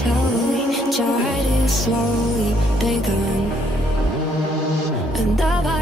I've been safe in love.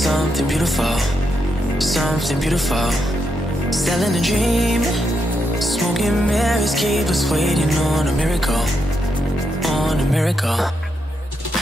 something beautiful, something beautiful. Selling a dream, smoking mirrors keep us waiting on a miracle, on a miracle.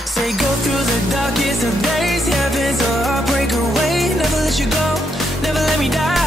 Say go through the darkest of days, heaven's a heartbreak away. Never let you go, never let me die.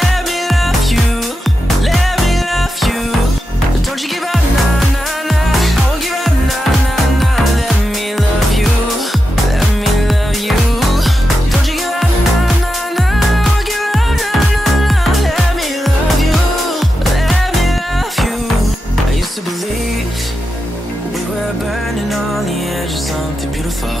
beautiful,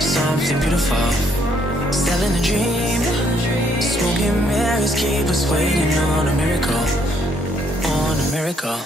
something beautiful. Selling a dream, smoking mirrors keep us waiting on a miracle, on a miracle.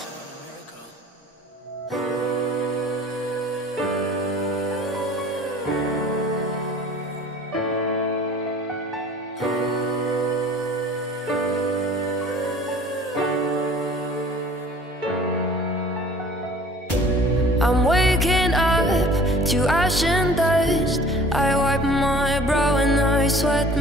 I'm waking up to ash and dust. I wipe my brow and I sweat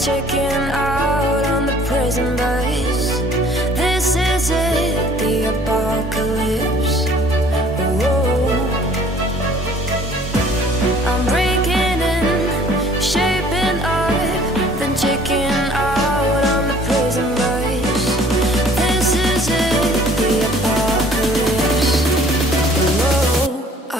chicken.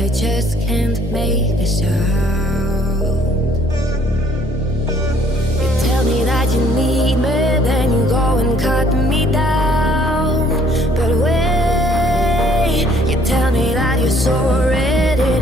I just can't make a sound. You tell me that you need me, then you go and cut me down. But wait, you tell me that you're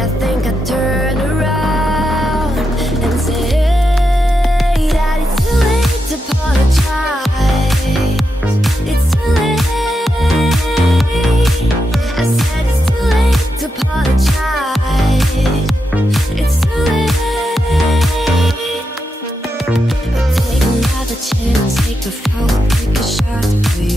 I think I around and say? apologize. It's too late.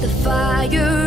the fire.